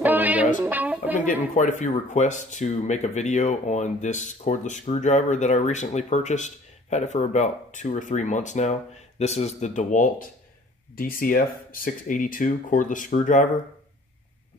guys. I've been getting quite a few requests to make a video on this cordless screwdriver that I recently purchased. I've had it for about two or three months now. This is the DeWalt DCF 682 cordless screwdriver.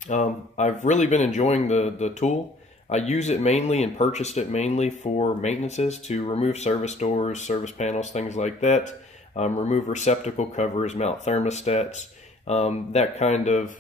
Um, I've really been enjoying the, the tool. I use it mainly and purchased it mainly for maintenances to remove service doors, service panels, things like that. Um, remove receptacle covers, mount thermostats, um, that kind of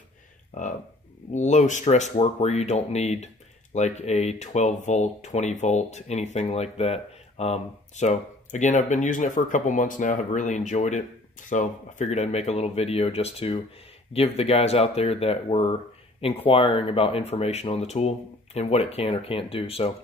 uh, low stress work where you don't need like a 12 volt, 20 volt, anything like that. Um, so again, I've been using it for a couple months now, have really enjoyed it. So I figured I'd make a little video just to give the guys out there that were inquiring about information on the tool and what it can or can't do. So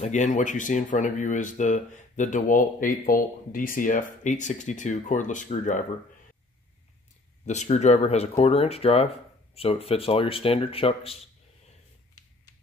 again, what you see in front of you is the, the DeWalt 8 volt DCF 862 cordless screwdriver. The screwdriver has a quarter inch drive, so it fits all your standard chucks.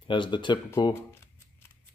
Has the typical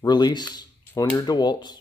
release on your DeWalts.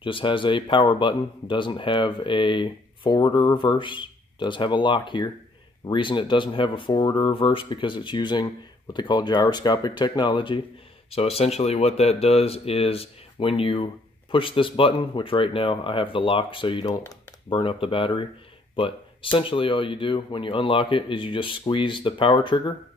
Just has a power button, doesn't have a forward or reverse, does have a lock here. Reason it doesn't have a forward or reverse because it's using what they call gyroscopic technology. So essentially what that does is when you push this button, which right now I have the lock so you don't burn up the battery, but essentially all you do when you unlock it is you just squeeze the power trigger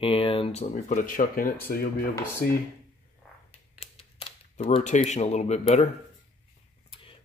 and let me put a chuck in it so you'll be able to see the rotation a little bit better.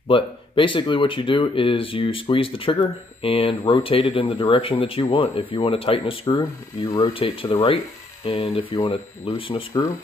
But basically what you do is you squeeze the trigger and rotate it in the direction that you want. If you want to tighten a screw, you rotate to the right. And if you want to loosen a screw,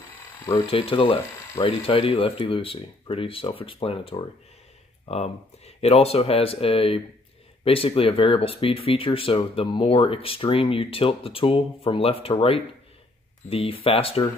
rotate to the left. Righty-tighty, lefty-loosey. Pretty self-explanatory. Um, it also has a basically a variable speed feature. So the more extreme you tilt the tool from left to right, the faster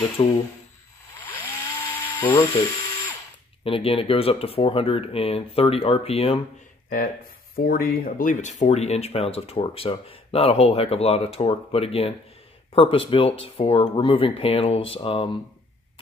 the tool will rotate. And again, it goes up to 430 RPM at 40, I believe it's 40 inch pounds of torque. So not a whole heck of a lot of torque, but again, purpose built for removing panels, um,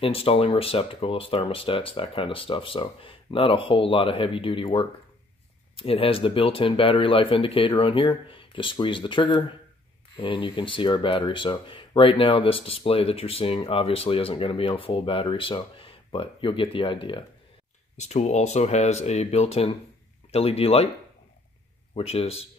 installing receptacles, thermostats, that kind of stuff. So not a whole lot of heavy duty work. It has the built-in battery life indicator on here. Just squeeze the trigger and you can see our battery. So right now this display that you're seeing obviously isn't going to be on full battery, so but you'll get the idea. This tool also has a built-in LED light, which is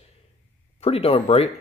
pretty darn bright.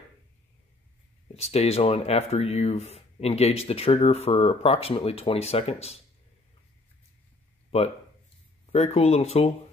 It stays on after you've engaged the trigger for approximately 20 seconds. But very cool little tool.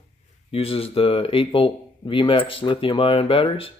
Uses the 8 volt VMAX lithium ion batteries.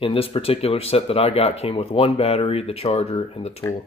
In this particular set that I got came with one battery, the charger, and the tool.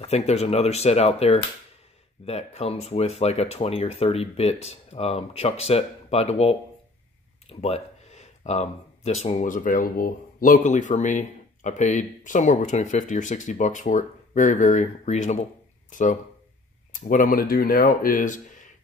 I think there's another set out there that comes with like a 20 or 30 bit um, chuck set by DeWalt. But um, this one was available locally for me. I paid somewhere between 50 or 60 bucks for it. Very, very reasonable. So what I'm going to do now is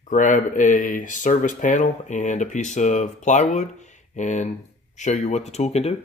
grab a service panel and a piece of plywood and show you what the tool can do.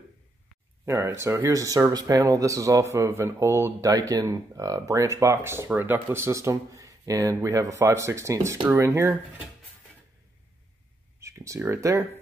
All right, so here's a service panel. This is off of an old Daikin uh, branch box for a ductless system. And we have a 5 16 screw in here, as you can see right there.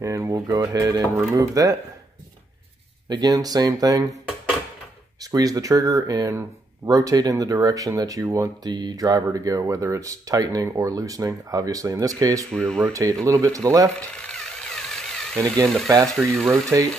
And we'll go ahead and remove that. Again, same thing. Squeeze the trigger and rotate in the direction that you want the driver to go, whether it's tightening or loosening. Obviously, in this case, we'll rotate a little bit to the left. And again, the faster you rotate,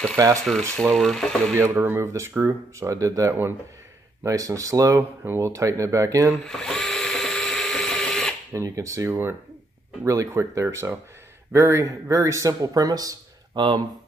the faster or slower you'll be able to remove the screw. So I did that one nice and slow and we'll tighten it back in and you can see we went really quick there so very very simple premise um,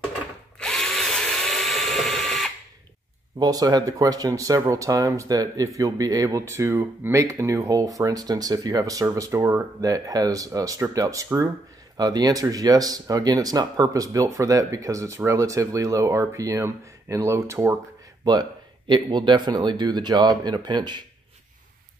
I've also had the question several times that if you'll be able to make a new hole, for instance, if you have a service door that has a stripped out screw. Uh, the answer is yes. Again, it's not purpose built for that because it's relatively low RPM and low torque, but it will definitely do the job in a pinch.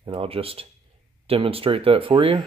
And I'll just demonstrate that for you.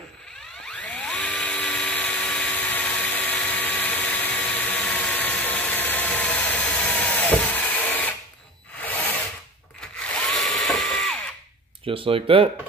just like that.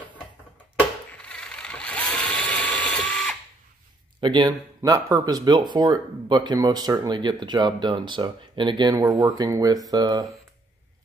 Again, not purpose built for it, but can most certainly get the job done. So, and again, we're working with uh,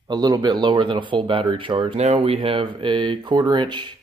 a little bit lower than a full battery charge. Now we have a quarter inch,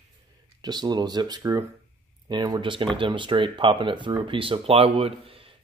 just a little zip screw, and we're just going to demonstrate popping it through a piece of plywood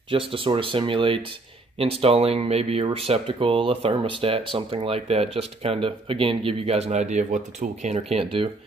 just to sort of simulate installing maybe a receptacle, a thermostat, something like that, just to kind of, again, give you guys an idea of what the tool can or can't do.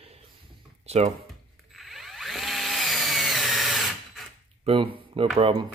So Boom, no problem.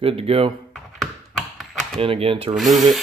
Good to go. And again, to remove it,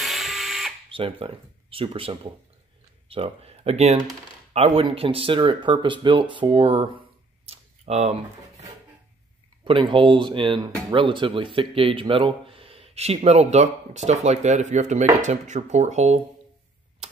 same thing. Super simple. So again, I wouldn't consider it purpose-built for um, putting holes in relatively thick gauge metal. Sheet metal duct, stuff like that, if you have to make a temperature port hole,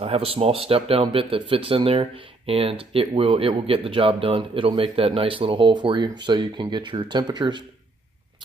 I have a small step down bit that fits in there and it will it will get the job done. It'll make that nice little hole for you so you can get your temperatures.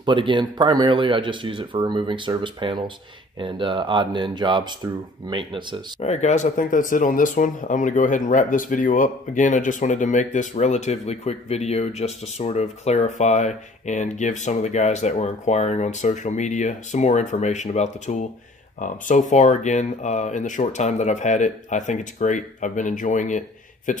But again, primarily I just use it for removing service panels and uh, odd and end jobs through maintenances. All right, guys, I think that's it on this one. I'm going to go ahead and wrap this video up. Again, I just wanted to make this relatively quick video just to sort of clarify and give some of the guys that were inquiring on social media some more information about the tool. Um, so far, again, uh, in the short time that I've had it, I think it's great. I've been enjoying it. Fits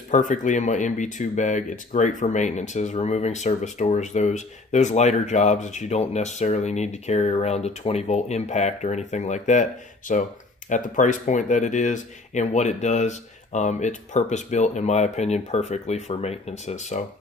perfectly in my MB2 bag. It's great for maintenances, removing service doors, those those lighter jobs that you don't necessarily need to carry around a 20 volt impact or anything like that. So at the price point that it is and what it does, um, it's purpose built, in my opinion, perfectly for maintenances. So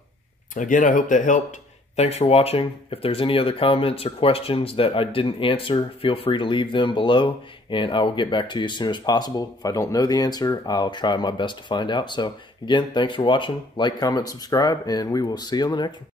again, I hope that helped. Thanks for watching. If there's any other comments or questions that I didn't answer, feel free to leave them below and I will get back to you as soon as possible. If I don't know the answer, I'll try my best to find out. So again, thanks for watching. Like, comment, subscribe, and we will see you on the next one.